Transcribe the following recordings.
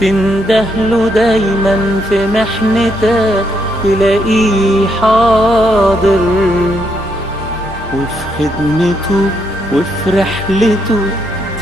تندهله دايما في محنتك تلاقيه حاضر. وفي خدمته وفي رحلته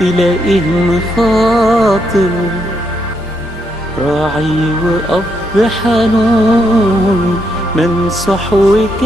تلاقيه مخاطر راعي وأب حنون منصح وكاهن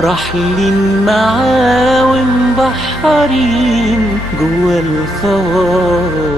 رحلين معاه ومبحرين جوا الخواطر.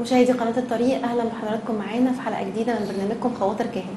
مشاهدي قناة الطريق أهلا بحضراتكم معانا في حلقة جديدة من برنامجكم خواطر كاهن.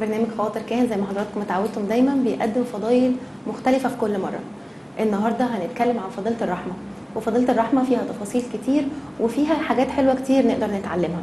برنامج خواطر كاهن زي ما حضراتكم اتعودتم دايما بيقدم فضايل مختلفة في كل مرة. النهاردة هنتكلم عن فضيلة الرحمة وفضيلة الرحمة فيها تفاصيل كتير وفيها حاجات حلوة كتير نقدر نتعلمها.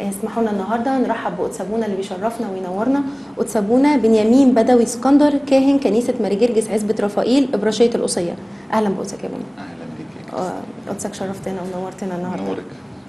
اسمحوا لنا النهارده نرحب بقدسابونا اللي بيشرفنا وينورنا. قدسابونا بنيامين بدوي اسكندر كاهن كنيسة ماري جرجس عزبة رفائيل إبراشية القصية. أهلا بقدسك يا بونا. أهلا بيك. آه، قدسك شرفتنا ونورتنا النهارده. نورك.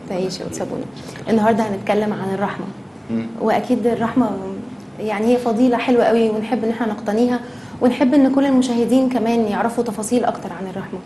تعيش يا قدسابونا النهارده هنتكلم عن الرحمة. مم. وأكيد الرحمة يعني هي فضيلة حلوة قوي ونحب إن إحنا نقتنيها. ونحب إن كل المشاهدين كمان يعرفوا تفاصيل أكتر عن الرحمة.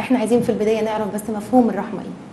إحنا عايزين في البداية نعرف بس مفهوم الرحمة إيه.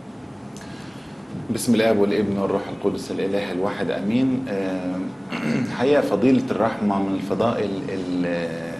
بسم الاب والابن والروح القدس الاله الواحد امين. آه، حقيقة فضيلة الرحمة من الفضائل ال-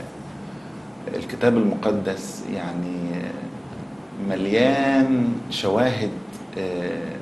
الكتاب المقدس يعني مليان شواهد آه،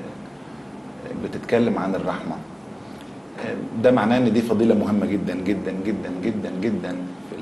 بتتكلم عن الرحمة. آه، ده معناه إن دي فضيلة مهمة جدا جدا جدا جدا جدا في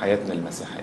حياتنا المسيحية.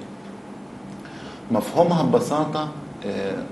مفهومها ببساطة آه،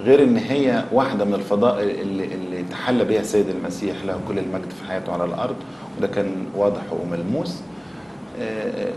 غير إن هي واحدة من الفضائل اللي, اللي تحلى بها السيد المسيح له كل المجد في حياته على الأرض وده كان واضح وملموس. آه،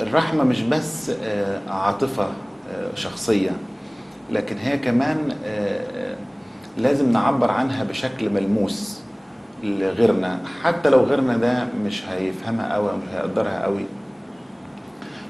الرحمة مش بس آه، عاطفة آه، شخصية لكن هي كمان لازم نعبر عنها بشكل ملموس لغيرنا. حتى لو غيرنا ده مش هيفهمها قوي مش هيقدرها قوي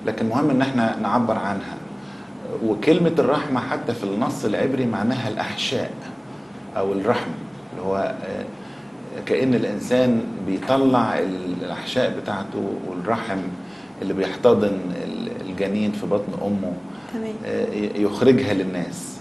لكن مهم إن إحنا نعبر عنها. وكلمة الرحمة حتى في النص العبري معناها الأحشاء أو الرحم اللي هو آه، كأن الإنسان بيطلع الأحشاء بتاعته والرحم اللي بيحتضن الجنين في بطن أمه آه، يخرجها للناس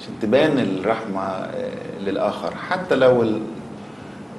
عشان تبان الرحمة آه، للآخر. حتى لو ال-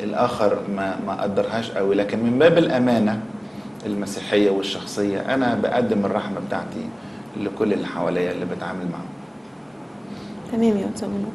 الآخر ما ما قدرهاش قوي لكن من باب الأمانة المسيحية والشخصية أنا بقدم الرحمة بتاعتي لكل اللي حواليا اللي بتعامل معاهم. تمام يا قدسابونا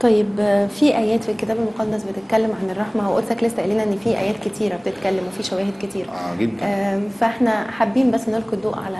طيب آه، في آيات في الكتاب المقدس بتتكلم عن الرحمة؟ وقدسك لسه قايل لنا إن في آيات كتيرة بتتكلم وفي شواهد كتير آه جدا. آم، فإحنا حابين بس نلقي الضوء على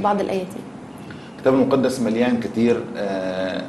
بعض الآيات دي. الكتاب المقدس مليان كتير آه،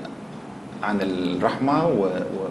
عن و-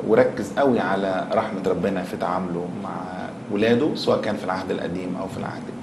وركز قوي على رحمة ربنا في تعامله مع ولاده سواء كان في العهد القديم أو في العهد الجديد.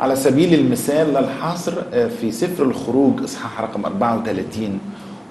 على سبيل المثال للحصر آه، في سفر الخروج إصحاح رقم 34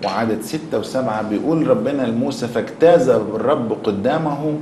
وعدد ستة وسبعة بيقول ربنا لموسى فاجتاز الرب قدامه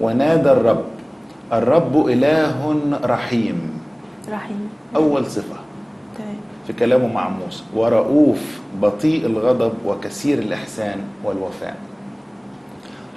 ونادى الرب. الرب إله رحيم. رحيم. أول صفة. في كلامه مع موسى. ورؤوف بطيء الغضب وكثير الإحسان والوفاء.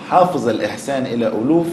حافظ الإحسان إلى ألوف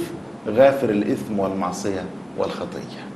غافر الإثم والمعصية والخطية.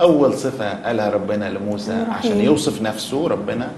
أول صفة قالها ربنا لموسى رحيم. عشان يوصف نفسه ربنا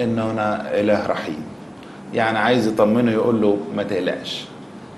إنه أنا إله رحيم. يعني عايز يطمنه يقول له ما تقلقش.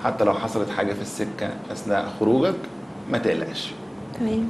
حتى لو حصلت حاجة في السكة أثناء خروجك ما تقلقش. تمام.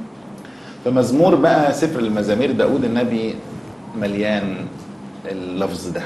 فمزمور بقى سفر المزامير داود النبي مليان اللفظ ده.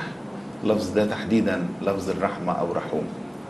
اللفظ ده تحديدا لفظ الرحمة أو رحوم.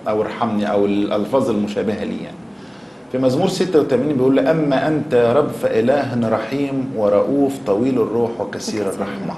أو ارحمني أو الألفاظ المشابهة لي يعني في مزمور 86 بيقول أما أنت يا رب فإله رحيم ورؤوف طويل الروح وكثير الرحمة.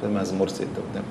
في مزمور 86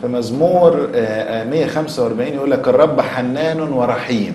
في مزمور آه، آه، 145 يقول لك الرب حنان ورحيم.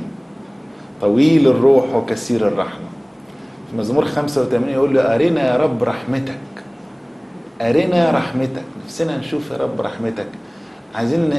طويل الروح وكثير الرحمة. في مزمور 85 يقول له أرنا يا رب رحمتك. أرنا رحمتك. نفسنا نشوف يا رب رحمتك. عايزين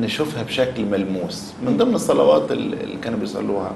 نشوفها بشكل ملموس. من ضمن الصلوات اللي كانوا بيصلوها.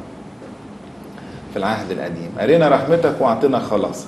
في العهد القديم. أرنا رحمتك واعطنا خلاصك.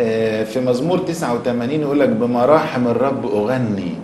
آه، في مزمور 89 يقول لك بمراحم الرب أغني.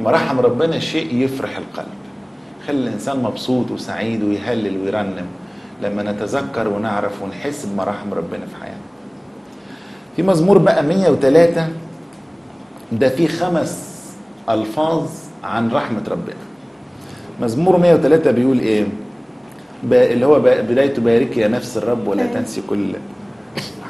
مراحم ربنا شيء يفرح القلب. خلي الإنسان مبسوط وسعيد ويهلل ويرنم. لما نتذكر ونعرف ونحس بمراحم ربنا في حياتنا. في مزمور بقى 103 ده فيه خمس ألفاظ عن رحمة ربنا. مزمور 103 بيقول ب- اللي هو بدايته بارك يا نفس الرب ولا أيوة. تنسي كل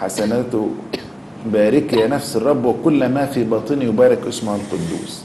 حسناته بارك يا نفس الرب وكل ما في باطني يبارك اسمه القدوس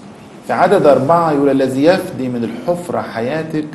في عدد أربعة يقول الذي يفدي من الحفرة حياتك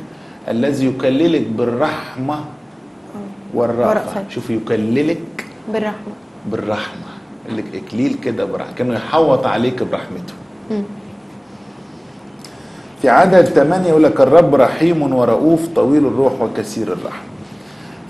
الذي يكللك بالرحمة والرأفة. شوف يكللك بالرحمة بالرحمة يقول لك إكليل كده برحمة كأنه يحوط عليك برحمته مم. في عدد 8 يقول لك الرب رحيم ورؤوف طويل الروح وكثير الرحمة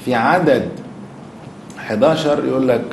في عدد 11 يقول لك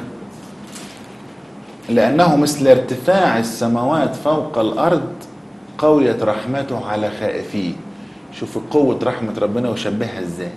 لأنه مثل ارتفاع السماوات فوق الأرض قوية رحمته على خائفيه. شوف قوة رحمة ربنا وشبهها إزاي.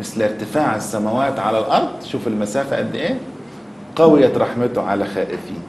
مثل ارتفاع السماوات على الأرض شوف المسافة قد إيه؟ قوية رحمته على خائفيه.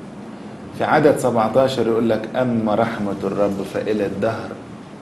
في عدد 17 يقول لك أما رحمة الرب فإلى الدهر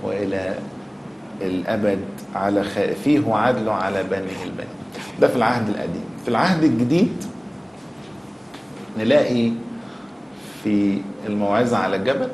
وإلى الأبد على خائفيه وعدله على بنيه البني. ده في العهد القديم. في العهد الجديد نلاقي في الموعظة على الجبل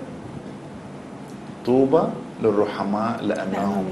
طوبى للرحماء لأنهم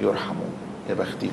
يرحمون يا بختهم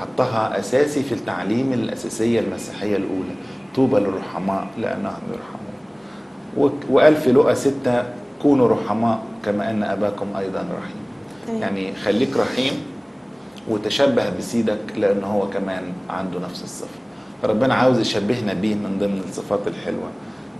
حطها أساسي في التعليم الأساسية المسيحية الأولى طوبى للرحماء لأنهم يرحمون. وقال في لقا ستة كونوا رحماء كما أن أباكم أيضا رحيم. أيوة. يعني خليك رحيم وتشبه بسيدك لأن هو كمان عنده نفس الصفة. فربنا عاوز يشبهنا بيه من ضمن الصفات الحلوة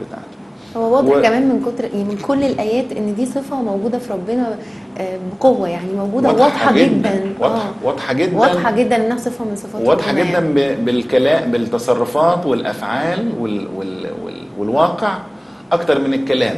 بتاعته. هو واضح و- كمان من كتر يعني من كل الآيات إن دي صفة موجودة في ربنا آه، بقوة يعني موجودة واضحة, جدا. واضحة, آه. واضحة جدا. واضحة جدا إنها صفة من صفات واضحة ربنا جدا يعني. بالكلام بالتصرفات والأفعال وال وال وال والواقع أكتر من الكلام.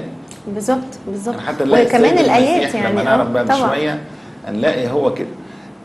بالظبط بالظبط. يعني حتى وكمان الآيات يعني لما آه، نعرف بعد طبعا. شوية هنلاقي هو كده.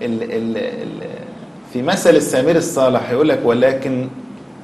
ال ال ال في مثل السامر الصالح يقول لك ولكن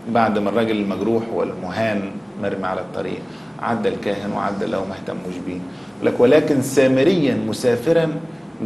بعد ما الراجل المجروح والمهان مرمي على الطريق عدى الكاهن وعدى له ما اهتموش بيه. يقول لك ولكن سامريا مسافرا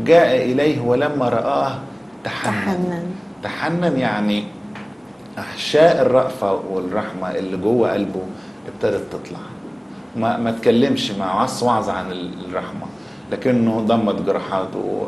جاء إليه ولما رآه تحنن. تحنن. تحنن يعني أحشاء الرأفة والرحمة اللي جوه قلبه ابتدت تطلع. ما ما اتكلمش ما عص وعظ عن ال- الرحمة. لكنه ضمت جراحاته و-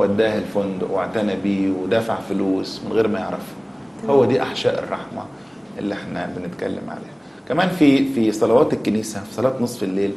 وداه الفندق واعتنى بيه ودفع فلوس من غير ما يعرفه هو دي أحشاء الرحمة اللي إحنا بنتكلم عليها. كمان في في صلوات الكنيسة في صلاة نصف الليل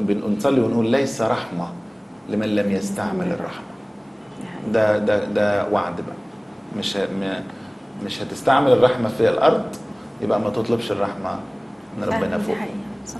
بنصلي ونقول ليس رحمة لمن لم يستعمل الرحمة. ده ده ده وعد بقى. مش مش هتستعمل الرحمة في الأرض يبقى ما تطلبش الرحمة من ربنا فوق. صح.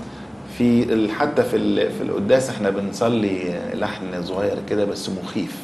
في حتى في في القداس إحنا بنصلي لحن صغير كده بس مخيف.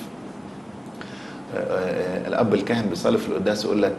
آه، آه، الأب الكاهن بيصلي في القداس يقول لك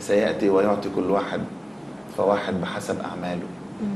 سيأتي ويعطي كل واحد فواحد بحسب أعماله.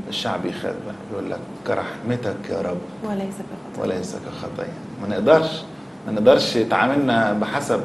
الشعب يخاف بقى يقول لك كرحمتك يا رب. وليس بخطأ. وليس كخطايا ما نقدرش ما نقدرش تعاملنا بحسب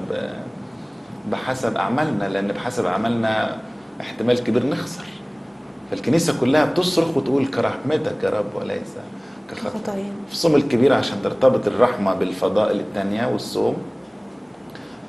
بحسب أعمالنا لأن بحسب أعمالنا احتمال كبير نخسر. فالكنيسة كلها بتصرخ وتقول كرحمتك يا رب وليس كخطايا خطايا في الصوم الكبير عشان ترتبط الرحمة بالفضائل الثانية والصوم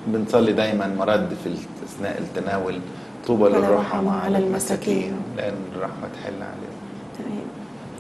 بنصلي دايما مرد في اثناء التناول طوبى للرحمة رحمة على المساكين. لأن الرحمة تحل عليهم.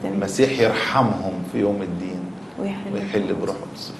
تمام. المسيح يرحمهم في يوم الدين ويحل ويحل بروحه الصفر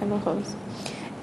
حلو خالص.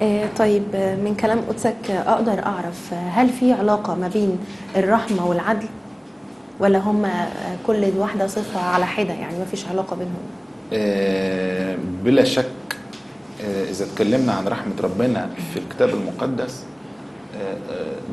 آه طيب آه، من كلام قدسك آه، أقدر أعرف هل في علاقة ما بين الرحمة والعدل؟ ولا هم كل واحدة صفة على حدة؟ يعني ما فيش علاقة بينهم. آه، بلا شك آه، إذا اتكلمنا عن رحمة ربنا في الكتاب المقدس آه،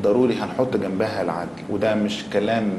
ضروري هنحط جنبها العدل. وده مش كلام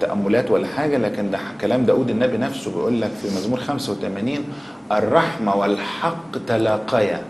تأملات ولا حاجة لكن ده كلام داود النبي نفسه بيقول لك في مزمور 85 الرحمة والحق تلاقيا.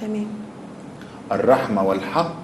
تمام. الرحمة والحق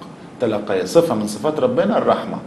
تلاقيا. صفة من صفات ربنا الرحمة.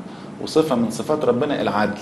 وصفة من صفات ربنا العدل.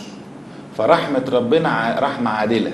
فرحمة ربنا رحمة عادلة.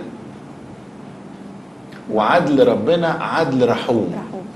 وعدل ربنا عدل رحوم. رحوم.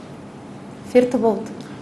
في ارتباط.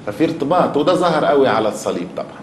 ففي ارتباط وده ظهر قوي على الصليب طبعا.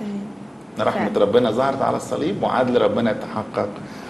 تمام. رحمة فعلا. ربنا ظهرت على الصليب وعدل ربنا تحقق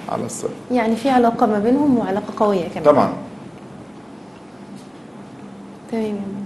على الصليب. يعني في علاقة ما بينهم وعلاقة قوية كمان. طبعا. تمام يا ماما، تمام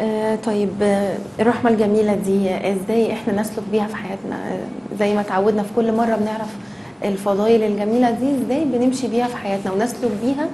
آه طيب آه الرحمة الجميلة دي إزاي إحنا نسلك بيها في حياتنا؟ آه، زي ما تعودنا في كل مرة بنعرف الفضائل الجميلة دي إزاي بنمشي بيها في حياتنا ونسلك بيها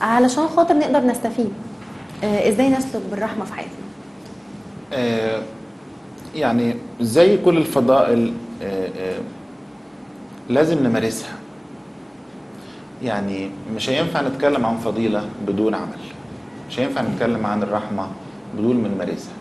علشان خاطر نقدر نستفيد. إزاي نسلك بالرحمة في حياتنا؟ يعني زي كل الفضائل لازم نمارسها. يعني مش هينفع نتكلم عن فضيلة بدون عمل. مش هينفع نتكلم عن الرحمة بدون ما نمارسها.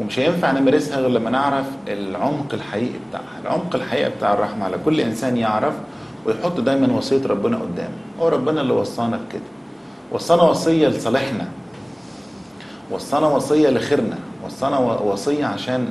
ومش هينفع نمارسها غير لما نعرف العمق الحقيقي بتاعها. العمق الحقيقي بتاع الرحمة على كل إنسان يعرف ويحط دايما وصية ربنا قدامه. هو ربنا اللي وصانا بكده. وصانا وصية لصالحنا. وصانا وصية لخيرنا. وصانا وصية عشان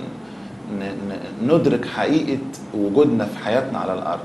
ندرك حقيقة وجودنا في حياتنا على الأرض.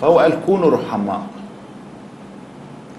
فهو قال كونوا رحماء.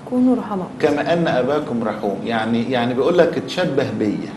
كونوا رحماء. كما أن أباكم رحوم. يعني يعني بيقول لك تشبه بيا.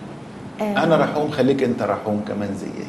آه، أنا رحوم خليك أنت رحوم كمان زيي.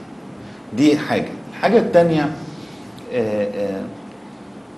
دي حاجة. الحاجة التانية آه، آه،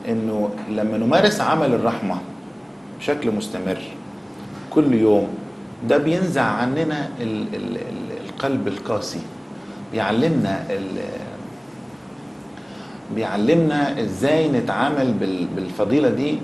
إنه لما نمارس عمل الرحمة بشكل مستمر كل يوم ده بينزع عننا ال ال ال القلب القاسي. بيعلمنا ال بيعلمنا إزاي نتعامل بال- بالفضيلة دي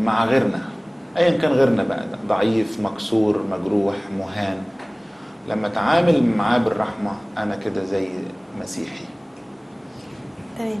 مع غيرنا. ايا كان غيرنا بقى ضعيف مكسور مجروح مهان. لما أتعامل معاه بالرحمة أنا كده زي مسيحي. تمام.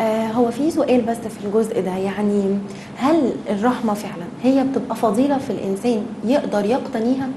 آه هو في سؤال بس في الجزء ده يعني هل الرحمة فعلا هي بتبقى فضيلة في الإنسان يقدر يقتنيها؟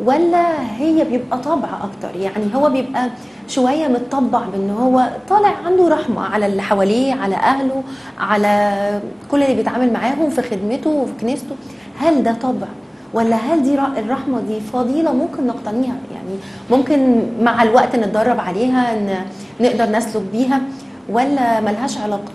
ولا هي بيبقى طبع أكتر؟ يعني هو بيبقى شوية متطبع بأن هو طالع عنده رحمة على اللي حواليه على أهله على كل اللي بيتعامل معاهم في خدمته وفي كنيسته. هل ده طبع ولا هل دي الرحمة دي فضيلة ممكن نقتنيها؟ يعني ممكن مع الوقت نتدرب عليها ن- نقدر نسلك بيها ولا ملهاش علاقة؟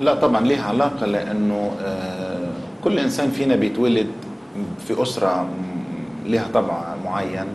لا طبعا ليها علاقة لأنه آه، كل إنسان فينا بيتولد في أسرة ليها طبع معين.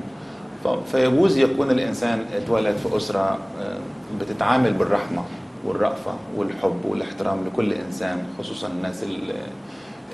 فيجوز يكون الإنسان اتولد في أسرة آه، بتتعامل بالرحمة والرأفة والحب والاحترام لكل إنسان خصوصا الناس ال-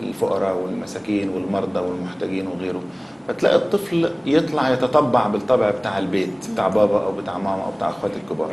الفقراء والمساكين والمرضى والمحتاجين وغيره. فتلاقي الطفل يطلع يتطبع بالطبع بتاع البيت بتاع بابا أو بتاع ماما أو بتاع أخوات الكبار.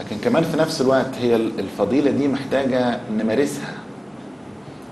لكن كمان في نفس الوقت هي الفضيلة دي محتاجة نمارسها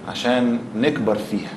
عشان نكبر فيها.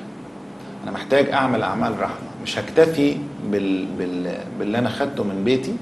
أنا محتاج أعمل أعمال رحمة. مش هكتفي بال... بال... باللي أنا خدته من بيتي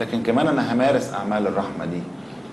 لكن كمان أنا همارس أعمال الرحمة دي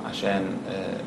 عشان آه،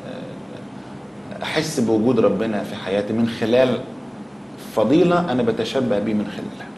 آه، أحس بوجود ربنا في حياتي من خلال فضيلة أنا بتشبه بيه من خلالها.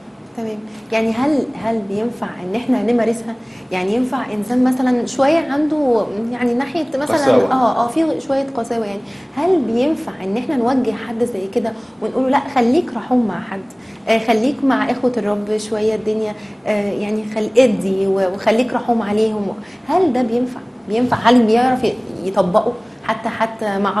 تمام. يعني هل هل بينفع إن إحنا نمارسها؟ يعني ينفع إنسان مثلا شوية عنده يعني ناحية مثلا قساوة. آه آه في شوية قساوة يعني. هل بينفع إن إحنا نوجه حد زي كده ونقول له لأ خليك رحوم مع حد آه خليك مع إخوة الرب شوية الدنيا آه يعني خل ادي وخليك رحوم عليهم. هل ده بينفع؟ بينفع؟ هل بيعرف يطبقه؟ حتى حتى مع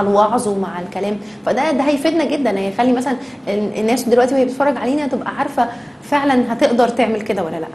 الوعظ ومع الكلام. فده ده هيفيدنا جدا. هيخلي مثلا ال- الناس دلوقتي وهي بتتفرج علينا تبقى عارفة فعلا هتقدر تعمل كده ولا لأ؟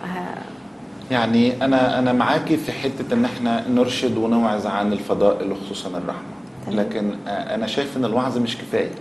يعني أنا أنا معاكي في حتة إن إحنا نرشد ونوعظ عن الفضائل وخصوصا الرحمة. تمام. لكن آه، أنا شايف إن الوعظ مش كفاية.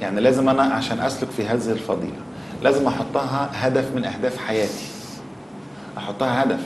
يعني لازم أنا عشان أسلك في هذه الفضيلة لازم أحطها هدف من أهداف حياتي. أحطها هدف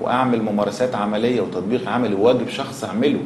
وأعمل ممارسات عملية وتطبيق عملي وواجب شخص أعمله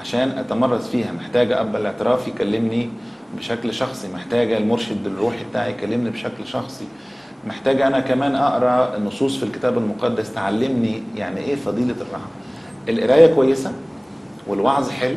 عشان أتمرس فيها. محتاجة أب الاعتراف يكلمني بشكل شخصي. محتاجة المرشد الروحي بتاعي يكلمني بشكل شخصي. محتاجه أنا كمان أقرأ النصوص في الكتاب المقدس تعلمني يعني إيه فضيلة الرحمة. القراية كويسة والوعظ حلو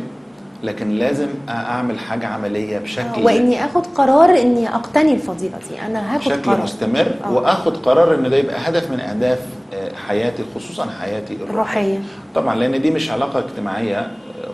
لكن لازم أعمل حاجة عملية بشكل وإني آخد قرار إني أقتني الفضيله دي أنا هاخد بشكل قرار. مستمر آه. وآخد قرار إن ده يبقى هدف من أهداف آه، حياتي خصوصا حياتي الروحية. طبعا لأن دي مش علاقة اجتماعية آه،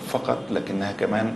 فقط لكنها كمان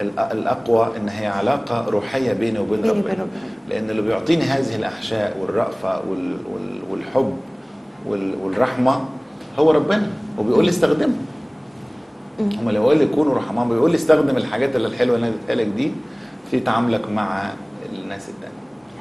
الأقوى إن هي علاقة روحية بيني وبين بيني ربنا. لأن اللي بيعطيني هذه الأحشاء والرأفة وال وال والحب وال والرحمة هو ربنا وبيقول لي استخدمه. هم اللي بيقول لي كونوا رحماء بيقول لي استخدم الحاجات اللي الحلوة اللي أنا اديتها لك دي في تعاملك مع الناس التانية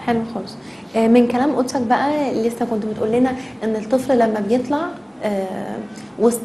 حلو خالص آه، من كلام قدسك بقى لسه كنت بتقول لنا إن الطفل لما بيطلع وسط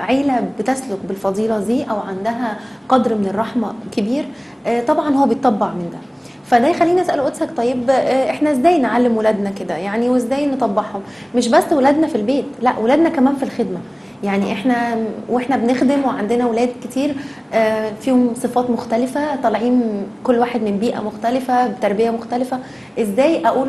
عيلة بتسلك بالفضيلة دي أو عندها قدر من الرحمة كبير آه، طبعا هو بيتطبع من ده. فده يخليني أسأل قدسك طيب آه، إحنا إزاي نعلم ولادنا كده؟ يعني وإزاي نطبعهم؟ مش بس ولادنا في البيت لا ولادنا كمان في الخدمة. يعني إحنا وإحنا بنخدم وعندنا ولاد كتير آه، فيهم صفات مختلفة طالعين كل واحد من بيئة مختلفة بتربية مختلفة. إزاي أقول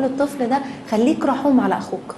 للطفل ده خليك رحوم على أخوك؟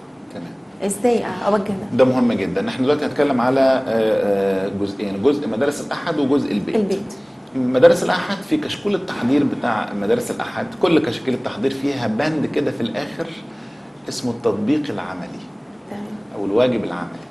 إزاي أوجه ده؟ ده مهم جدا. إحنا دلوقتي هنتكلم على آه، آه، جزئين جزء مدارس الأحد وجزء البيت. البيت. مدارس الأحد في كشكول التحضير بتاع مدارس الأحد. كل كشكول التحضير فيها بند كده في الآخر اسمه التطبيق العملي. أو الواجب العملي.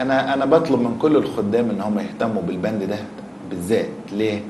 أنا أنا بطلب من كل الخدام إن هم يهتموا بالبند ده بالذات. ليه؟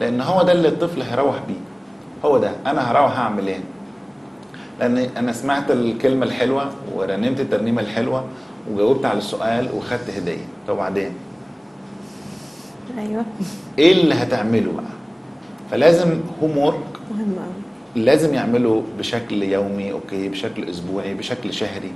لأن هو ده اللي الطفل هيروح بيه. هو ده. أنا هروح أعمل إيه؟ لأن أنا سمعت الكلمة الحلوة ورنمت الترنيمة الحلوة وجاوبت على السؤال وخدت هدية. طب وبعدين؟ أيوه. إيه اللي هتعمله بقى؟ فلازم هوم وورك مهم قوي لازم يعمله بشكل يومي أوكي؟ بشكل أسبوعي بشكل شهري.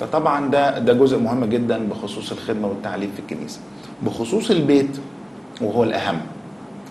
فطبعا ده ده جزء مهم جدا بخصوص الخدمة والتعليم في الكنيسة. بخصوص البيت وهو الأهم.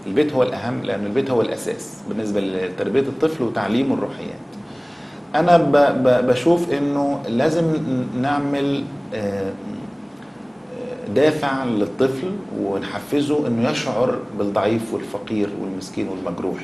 البيت هو الأهم لأن البيت هو الأساس بالنسبة لتربية الطفل وتعليمه الروحيات. أنا بشوف إنه لازم نعمل آه، دافع للطفل ونحفزه إنه يشعر بالضعيف والفقير والمسكين والمجروح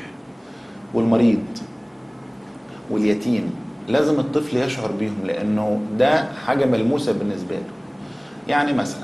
والمريض واليتيم. لازم الطفل يشعر بيهم لأنه ده حاجة ملموسة بالنسبة له. يعني مثلا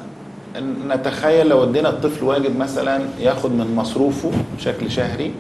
نتخيل لو ادينا الطفل واجب مثلا ياخد من مصروفه بشكل شهري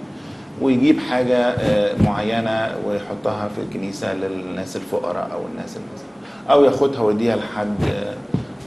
ويجيب حاجة آه، معينة ويحطها في الكنيسة للناس الفقراء أو الناس المس- أو ياخدها ويديها لحد آه،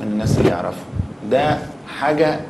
من الناس اللي يعرفهم ده حاجة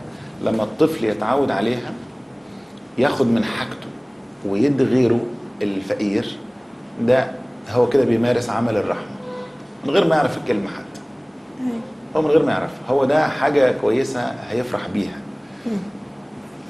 لما الطفل يتعود عليها ياخد من حاجته ويدي غيره الفقير ده هو كده بيمارس عمل الرحمة من غير ما يعرف الكلمة حتى. أيوة. هو من غير ما يعرف هو ده حاجة كويسة هيفرح بيها.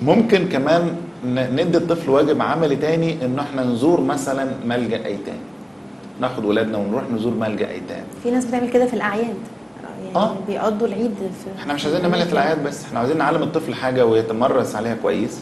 ممكن كمان ندي الطفل واجب عملي تاني انه إحنا نزور مثلا ملجأ أيتام. ناخد ولادنا ونروح نزور ملجأ أيتام. في ناس بتعمل كده في الأعياد. يعني آه. بيقضوا العيد في إحنا مش عايزين نملك الأعياد بس إحنا عايزين نعلم الطفل حاجة ويتمرس عليها كويس.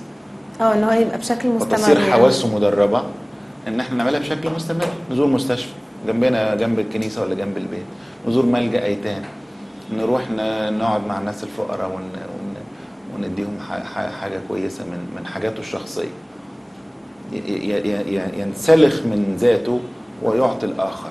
آه إن هو يبقى بشكل مستمر وتصير يعني. حواسه مدربه إن إحنا نعملها بشكل مستمر. نزور مستشفى. جنبنا جنب الكنيسة ولا جنب البيت. نزور ملجأ أيتام. نروح نقعد مع الناس الفقراء ون... ون... ونديهم. حاجة كويسة من من حاجاته الشخصية. ي... ي... ي... ي- ينسلخ من ذاته ويعطي الآخر.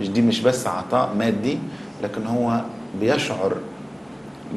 مش دي مش بس عطاء مادي لكن هو بيشعر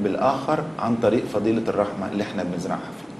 بالآخر عن طريق فضيلة الرحمة اللي إحنا بنزرعها فيه.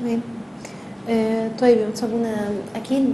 تمام. آه طيب يا صابونة أكيد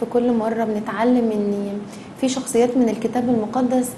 في كل مرة بنتعلم إن في شخصيات من الكتاب المقدس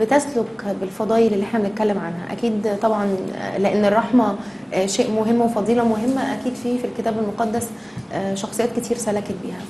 بتسلك بالفضائل اللي إحنا بنتكلم عنها. أكيد طبعا آه، لأن الرحمة آه، شيء مهم وفضيلة مهمة أكيد في في الكتاب المقدس آه، شخصيات كتير سلكت بيها.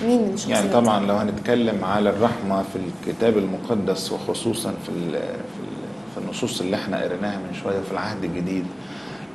فمين من الشخصيات؟ يعني طبعا لو هنتكلم على الرحمة في الكتاب المقدس وخصوصا في ال في, ال في النصوص اللي إحنا قريناها من شوية في العهد الجديد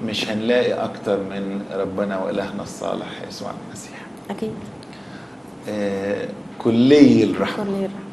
مش هنلاقي أكتر من ربنا وإلهنا الصالح يسوع المسيح. أكيد. آه كلي الرحمة. كل الرحمة. طبعا.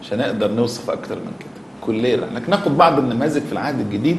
مش هنقدر نوصف أكتر من كده. كلي الرحمة لكن ناخد بعض النماذج في العهد الجديد.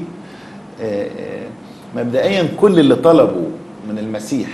آه آه مبدئيا كل اللي طلبوا من المسيح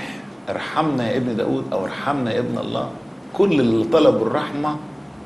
ارحمنا يا ابن داود أو ارحمنا يا ابن الله كل اللي طلبوا الرحمة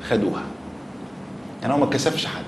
خدوها. يعني هو ما كسفش حد.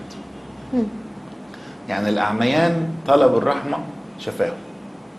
يعني الأعميان طلبوا الرحمة شفاهم.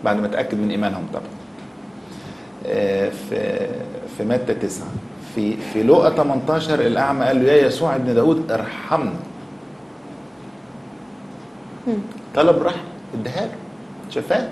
بعد ما اتأكد من إيمانهم طبعا. آه، في في متى تسعة؟ في في لوقا 18 الأعمى قال له يا يسوع ابن داود ارحمنا. طلب رحمه اداها له شفاه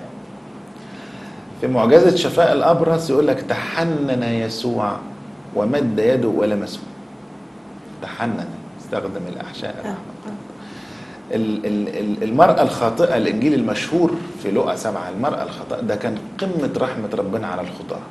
في معجزة شفاء الأبرص يقول لك تحنن يسوع ومد يده ولمسه تحنن استخدم الأحشاء آه. آه. ال- ال- ال- المرأة الخاطئة الإنجيل المشهور في لقا سبعة المرأة الخاطئة ده كان قمة رحمة ربنا على الخطاة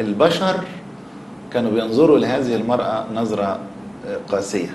البشر كانوا بينظروا لهذه المرأة نظرة آه، قاسية.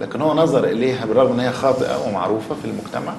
لكن هو نظر إليها بالرغم أن هي خاطئة ومعروفة في المجتمع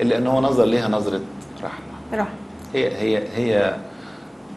إلا أن هو نظر إليها نظرة رحمة. رحمة. هي هي هي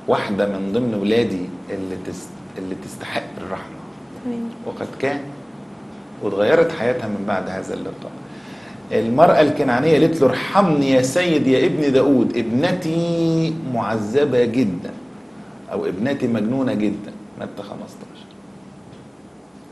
واحدة من ضمن ولادي اللي تست اللي تستحق الرحمة. وقد كان واتغيرت حياتها من بعد هذا اللقاء. المرأة الكنعانية قالت له ارحمني يا سيد يا ابن داود ابنتي معذبة جدا أو ابنتي مجنونة جدا. متى 15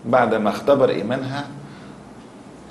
بعد ما اختبر إيمانها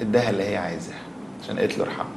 اداها اللي هي عايزاها عشان قالت له ارحمني.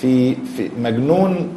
في في مجنون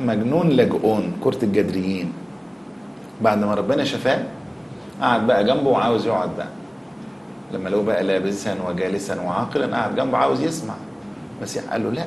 مجنون لاجئون كرة الجدريين. بعد ما ربنا شفاه قعد بقى جنبه وعاوز يقعد بقى. لما لو بقى لابسا وجالسا وعاقلا قعد جنبه عاوز يسمع. المسيح قال له لا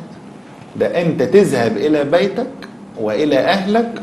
ده أنت تذهب إلى بيتك وإلى أهلك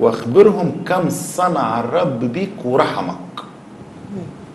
واخبرهم كم صنع الرب بيك ورحمك.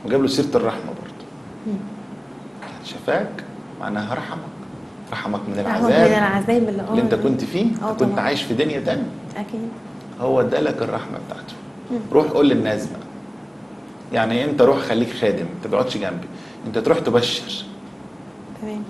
وجاب له سيرة الرحمة برضه. شفاك؟ معناها رحمك. رحمك من العذاب من العذاب اللي, اللي انت كنت فيه آه انت كنت طبعاً. عايش في دنيا تانية. أكيد. هو ادالك الرحمة بتاعته. روح قول للناس بقى. يعني انت روح خليك خادم ما تقعدش جنبي. انت تروح تبشر. تمام.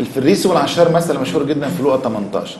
الفريسي والعشار مثل مشهور جدا في لوقا 18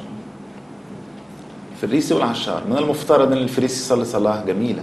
الفريسي والعشار. من المفترض إن الفريسي يصلي صلاة جميلة.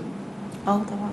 آه طبعا.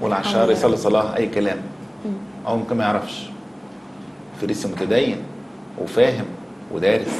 والعشار يصلي لله. صلاة أي كلام. أو ممكن ما يعرفش. الفريسي متدين وفاهم ودارس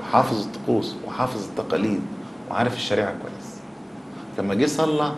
وحافظ الطقوس وحافظ التقاليد وعارف الشريعة كويس. لما جه صلى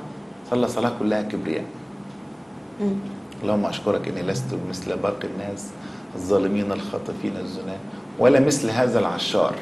صلى صلاة كلها كبرياء. اللهم أشكرك إني لست مثل باقي الناس الظالمين الخاطفين الزنا ولا مثل هذا العشار.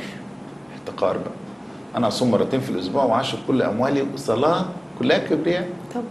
احتقار بقى. أنا اصوم مرتين في الأسبوع وعشر كل أموالي وصلاة كلها كبرياء. طب.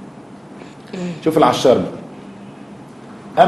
شوف العشار بقى.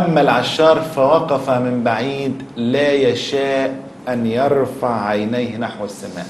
أما العشار فوقف من بعيد لا يشاء أن يرفع عينيه نحو السماء.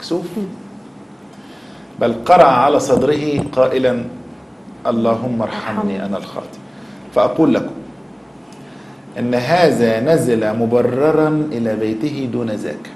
كسوف بل قرع على صدره قائلا اللهم ارحمني. أنا الخاطئ. فأقول لكم إن هذا نزل مبررا إلى بيته دون ذاك.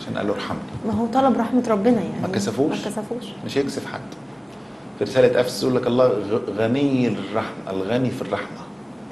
عشان قال له ارحمني. ما هو طلب رحمة ربنا يعني. ما كسفوش. ما كسفوش. مش هيكسف حد. في رسالة أفسس يقول لك الله غني الرحمة الغني في الرحمة.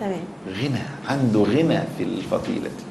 تمام. غنى عنده غنى في الفضيلة دي.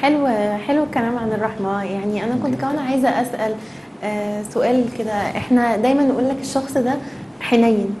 حلو حلو الكلام عن الرحمة. يعني أنا كنت كمان عايزة أسأل آه، سؤال كده. إحنا دايما نقول لك الشخص ده حنين.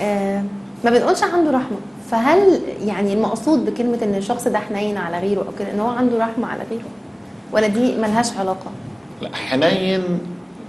آه، ما بنقولش عنده رحمة. فهل يعني المقصود بكلمة إن الشخص ده حنين على غيره أو كده إن هو عنده رحمة على غيره ولا دي ملهاش علاقة؟ لا حنين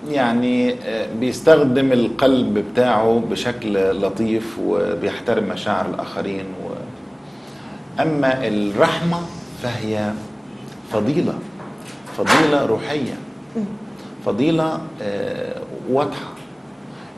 يعني آه، بيستخدم القلب بتاعه بشكل لطيف وبيحترم مشاعر الآخرين و... أما الرحمة فهي فضيلة فضيلة روحية فضيلة آه، واضحة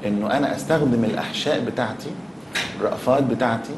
إنه أنا أستخدم الأحشاء بتاعتي الرأفات بتاعتي.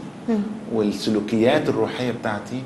والسلوكيات الروحية بتاعتي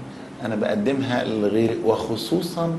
أنا بقدمها لغيري وخصوصا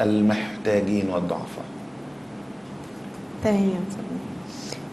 المحتاجين والضعفاء تمام.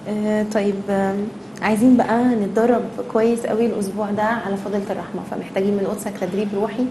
آه طيب آم، عايزين بقى نتدرب كويس قوي الأسبوع ده على فضيلة الرحمة فمحتاجين من قدسك تدريب روحي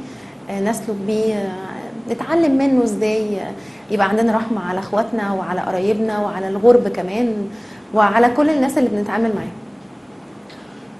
آه نسلك بيه آه، نتعلم منه إزاي آه، يبقى عندنا رحمة على أخواتنا وعلى قرايبنا وعلى الغرب كمان وعلى كل الناس اللي بنتعامل معاهم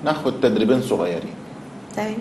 ناخد تدريبين صغيرين. تمام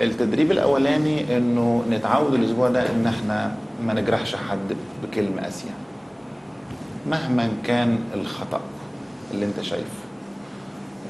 التدريب الأولاني إنه نتعود الأسبوع ده إن إحنا ما نجرحش حد بكلمة قاسية. مهما كان الخطأ اللي أنت شايفه.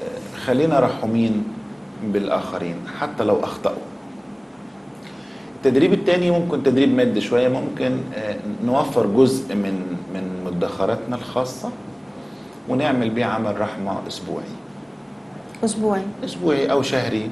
آه، خلينا رحومين بالآخرين حتى لو أخطأوا. التدريب التاني ممكن تدريب مادي شوية ممكن آه، نوفر جزء من من مدخراتنا الخاصة ونعمل بيه عمل رحمة أسبوعي. اسبوعي اسبوعي أو شهري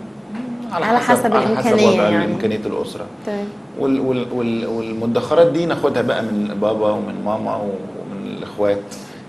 على حسب على حسب الإمكانية وضع يعني. امكانيه الأسرة. تمام وال وال وال والمدخرات دي ناخدها بقى من بابا ومن ماما ومن الإخوات.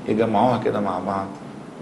يجمعوها كده مع بعض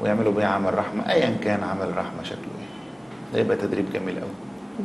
ويعملوا بيها عمل رحمة ايا كان عمل رحمة شكله إيه. ده يبقى تدريب جميل قوي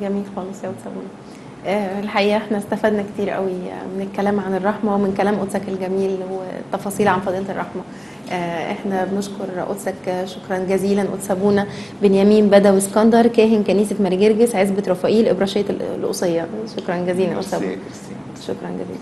جميل خالص يا وتسابون آه، الحقيقة إحنا استفدنا كتير قوي من الكلام عن الرحمة ومن كلام قدسك الجميل والتفاصيل عن فضيلة الرحمة. آه، إحنا بنشكر قدسك شكرا جزيلا قدس ابونا بنيامين بدوي اسكندر كاهن كنيسة مارجرجس عزبة رفائيل إبراشية القصية. شكرا جزيلا قدس ابونا شكرا جزيلا.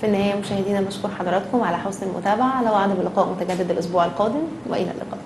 في النهاية مشاهدينا بشكر حضراتكم على حسن المتابعة. على وعد بلقاء متجدد الأسبوع القادم وإلى اللقاء.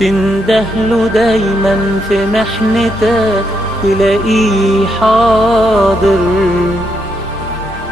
تندهله دايما في محنتك تلاقيه حاضر.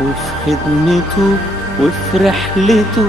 وفي خدمته وفي رحلته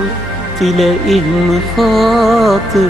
تلاقيه مخاطر.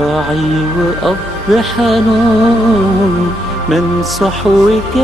راعي وأب حنون منصح وكاهن.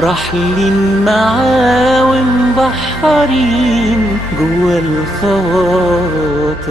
رحلين معاه ومبحرين جوا الخواطر.